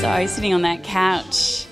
So, sitting on that couch,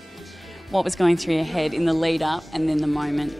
what was going through your head in the lead up and then the moment?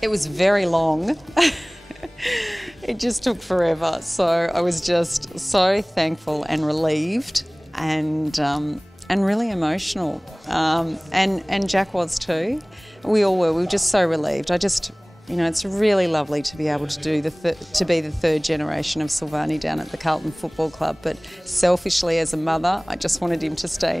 It was very long. it just took forever. So I was just so thankful and relieved and um, and really emotional. Um, and and Jack was too. We all were. We were just so relieved. I just you know, it's really lovely to be able to do the to be the third generation of Silvagni down at the Carlton Football Club. But selfishly, as a mother, I just wanted him to stay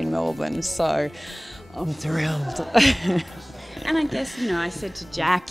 in Melbourne. So I'm thrilled. and I guess you know, I said to Jack,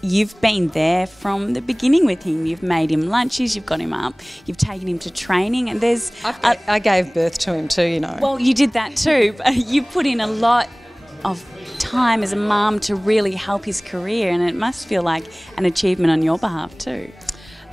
you've been there from the beginning with him. You've made him lunches, you've got him up, you've taken him to training, and there's. I gave birth to him too, you know. Well, you did that too. But you put in a lot of time as a mum to really help his career, and it must feel like an achievement on your behalf too.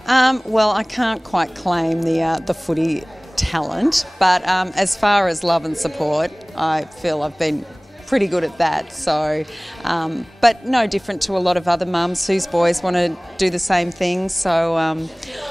Um, well, I can't quite claim the uh, the footy talent, but um, as far as love and support, I feel I've been pretty good at that. So, um, but no different to a lot of other mums whose boys want to do the same thing. So um,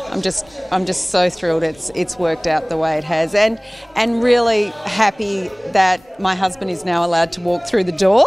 I'm just I'm just so thrilled it's it's worked out the way it has, and and really happy that my husband is now allowed to walk through the door.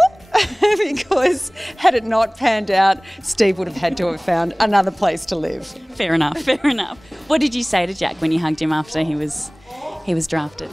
because had it not panned out, Steve would have had to have found another place to live. Fair enough, fair enough. What did you say to Jack when you hugged him after he was he was drafted?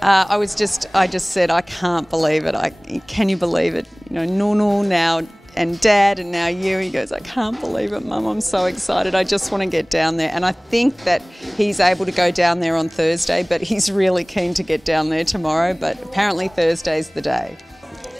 Uh, I was just, I just said, I can't believe it. I, can you believe it? You know, Nunu now and Dad and now you. He goes, I can't believe it, Mum. I'm so excited. I just want to get down there. And I think that he's able to go down there on Thursday, but he's really keen to get down there tomorrow. But apparently Thursday's the day.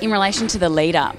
In relation to the lead up,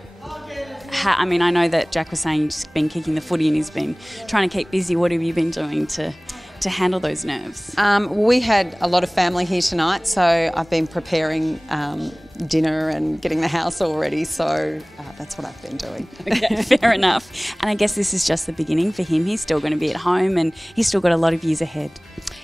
I mean, I know that Jack was saying he's been kicking the footy and he's been trying to keep busy. What have you been doing to to handle those nerves? Um, we had a lot of family here tonight, so I've been preparing um, dinner and getting the house all ready. So uh, that's what I've been doing. okay, fair enough. And I guess this is just the beginning for him. He's still going to be at home, and he's still got a lot of years ahead.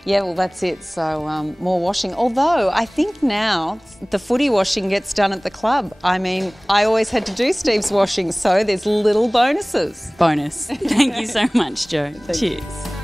Yeah, well, that's it. So um, more washing. Although I think now the footy washing gets done at the club. I mean, I always had to do Steve's washing, so there's little bonuses. Bonus. Thank you so much, Jo. Cheers. You.